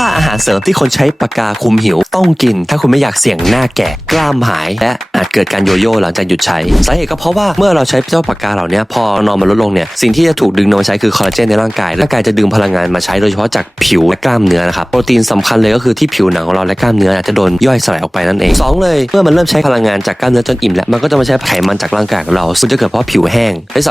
5อาหารเสริมที่คนใช้ปากกาคุมหิวต้องกิน ถ้าคุณไม่อยากเสี่ยงหน้าแก่กล้ามหาย และอาจเกิดการโยโย่หลังจากหยุดใช้สาเหตุก็เพราะว่าเมื่อเราใช้เจ้าปากกาเหล่านี้พอนอนมันลดลงเนี่ยสิ่งที่จะถูกดึงนำมาใช้คือคอลลาเจนในร่างกายร่างกายจะดึงพลังงานมาใช้โดยเฉพาะจากผิวและกล้ามเนื้อนะครับโปรตีนสำคัญเลยก็คือที่ผิวหนังของเราและกล้ามเนื้อจะโดนย่อยสลายออกไปนั่นเองสองเลยเมื่อมันเริ่มใช้พลังงานจากกล้ามเนื้อจนอิ่มแล้วมันก็จะมาใช้ไขมันจากร่างกายของเราซึ่งจะเกิดเพราะผิวแห้งและส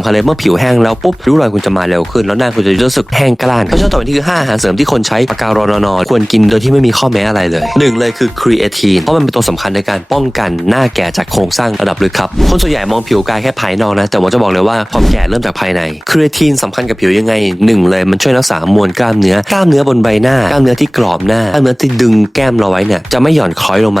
ำคัญเลยเมื่อผิวแห้งแล้วปุ๊บริ้วรอยคุณจะมาเร็วขึ้นแล้วหน้าคุณจะรู้สึกแห้งกร้านเพราะฉะนั้นต่อไปนี้คือห้าอาหารเสริมที่คนใช้ปากการอนอนควรกินโดยที่ไม่มีข้อแม้อะไรเลยหนึ่งเลยคือครีเอทีนเพราะมันเป็นตัวสำคัญในการป้องกันหน้าแก่จากโครงสร้างระดับลึกครับคนส่วนใหญ่มองผิวกายแค่ภายนอกนะแต่ผมจะบอกเลยว่าความแก่เริ่มจากภายในครีเอทีนสำคัญกับผิวยังไงหนึ่งเลยมันช่วยรักษามวลกล้ามเนื้อกล้ามเนื้อบนใบหน้ากล้ามเนื้อที่กรอบหน้ากล้ามเนื้อที่ดึงแก้มเราไว้เนี่ยจะไม่หย่อนคล้อยลงม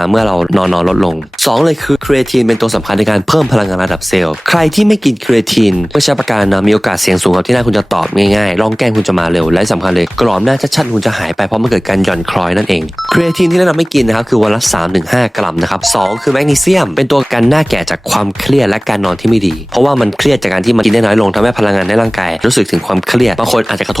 าเมื่อเรานอนนอนลดลงสองเลยคือครีเอทีนเป็นตัวสำคัญในการเพิ่มพลังงานระดับเซลล์ใครที่ไม่กินครีเอทีนเมื่อใช้ประการนะมีโอกาสเสี่ยงสูงครับที่หน้าคุณจะตอบง่ายๆร่องแก้มคุณจะมาเร็วและสำคัญเลยกรอบหน้าชัดๆคุณจะหายไปเพราะมันเกิดการหย่อนคล้อยนั่นเองครีเอทีนที่แนะนำให้กินนะครับคือวันละ 3-5 กรัมนะครับสองคือแมกนีเซียม เป็นตัวกันหน้าแก่จากความเครียดและการนอนที่ไม่ดี เพราะว่ามันเครียดจากการที่มันกินได้น้อยลงทำให้พลังงานในร่างกายรู้สึกถึงความเครียดบางคนอาจจะกระท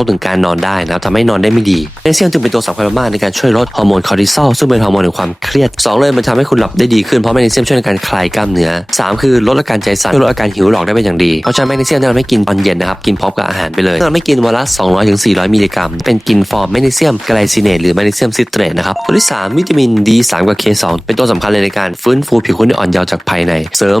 บถึงการนอนได้นะครับทำให้นอนได้ไม่ดีแมกนีเซียมจึงเป็นตัวสำคัญมากในการช่วยลดฮอร์โมนคอร์ติซอลซึ่งเป็นฮอร์โมนแห่งความเครียดสองเลยมันทำให้คุณหลับได้ดีขึ้นเพราะแมกนีเซียมช่วยในการคลายกล้ามเนื้อสามคือลดอาการใจสั่นช่วยลดอาการหิวหลอกได้เป็นอย่างดีเพราะฉะนั้นแมกนีเซียมแนะนำให้กินตอนเย็นนะครับกินพร้อมกับอาหารไปเลยแนะนำให้กินวันละ200-400มิลลิกรัมเป็นกินฟอร์มแมกนีเซียมไกลซิเนตหรือแมกนีเซียมซิตเตรตนะครับตัวที่สามวิตามิน D3 กับ K2 เป็นตัวสำคัญเลยในการฟื้นฟูผิวคุณให้อ่อนเยาว์จากภายใน เสริม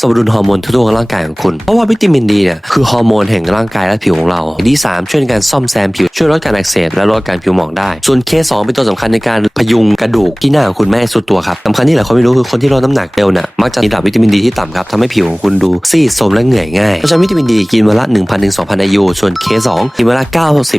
สมดุลฮอร์โมนทั่วๆของร่างกายของคุณ เพราะว่าวิตามินดีเนี่ยคือฮอร์โมนแห่งร่างกายและผิวของเรา D3 ช่วยในการซ่อมแซมผิวช่วยลดการอักเสบและลดการผิวหมองได้ ส่วน K2 เป็นตัวสำคัญในการพยุงกระดูกที่หน้าของคุณไม่ให้สุดตัวครับสำคัญที่หลายคนไม่รู้คือคนที่ลดน้ำหนักเร็วน่ะมักจะมีระดับวิตามินดีที่ต่ำครับทำให้ผิวของคุณดูซีดโทรมและเหนื่อยง่ายเพราะฉะนั้นวิตามินดีกินวันละ 1,000-2,000 IU ส่วน K2 กินวันละ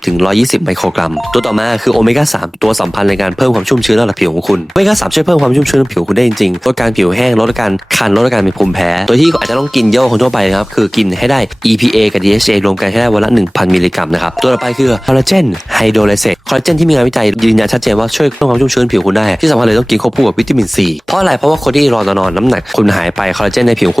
90-120 ไมโครกรัม ตัวต่อมาคือโอเมก้า 3ตัวสัมพันธ์ในการเพิ่มความชุ่มชื้นระดับผิวของคุณเมก้าสามช่วยเพิ่มความชุ่มชื้นผิวคุณได้จริงๆลดการผิวแห้งลดการคันลดการเป็นภูมิแพ้ ตัวที่อาจจะต้องกินเยอะของทั่วไปนะครับคือกินให้ได้ EPA กับ DHA รวมกันให้ได้วันละ 1,000 มิลลิกรัมนะครับตัวต่อไปคือคอลลาเจนไฮโดรไลเซตคอลลาเจนที่มีงานวิจัยยืนยันชัดเจนว่าช่วยเพิ่มความชุ่มชื้นผิวคุณได้ ที่สำคัญเลยต้องกินควบคู่กับวิตามินซีเพราะอะไรเพราะว่าคนที่รอนอนน้ำหนักคุณหายไปคอลลาเจนในผิวคุ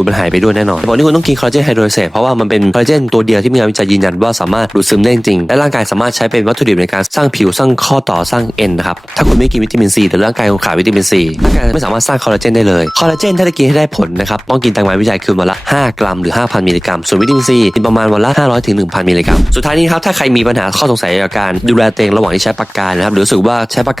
ณมันหายไปด้วยแน่นอนบอกที่คุณต้องกินคอลลาเจนไฮโดรเซตเพราะว่ามันเป็นคอลลาเจนตัวเดียวที่มีงานวิจัยยืนยันว่าสามารถดูดซึมได้จริงและร่างกายสามารถใช้เป็นวัตถุดิบในการสร้างผิวสร้างข้อต่อสร้างเอ็นนะครับถ้าคุณไม่กินวิตามินซีหรือร่างกายคุณขาดวิตามินซีร่างกายไม่สามารถสร้างคอลลาเจนได้เลยคอลลาเจนถ้าจะกินให้ได้ผลนะครับต้องกินตามงานวิจัยคือวันละ 5 กรัมหรือ 5,000 มิลลิกรัม ส่วนวิตามินซีกินประมาณวันละ 500ถึง1,000 มิลลิกรัม สุดท้ายนี้ครับถ้าใครมีปัญหาข้อสงสัยเกี่ยวกับการดูแลตัวเองระหว่างที่ใช้ปากกานะครับหรือรู้สึกว่าใช้ปากก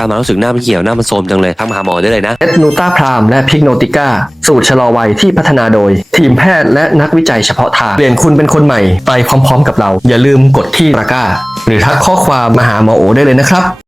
ามารู้สึกหน้ามันเหี่ยวหน้ามันโทรมจังเลยทักมาหาหมอได้เลยนะ เอสนูต้าพรามและพิกโนติก้าสูตรชะลอวัยที่พัฒนาโดย ทีมแพทย์และนักวิจัยเฉพาะทาง เปลี่ยนคุณเป็นคนใหม่ไปพร้อมๆกับเรา อย่าลืมกดที่ตะกร้า หรือทักข้อความมาหาหมอโอได้เลยนะครับ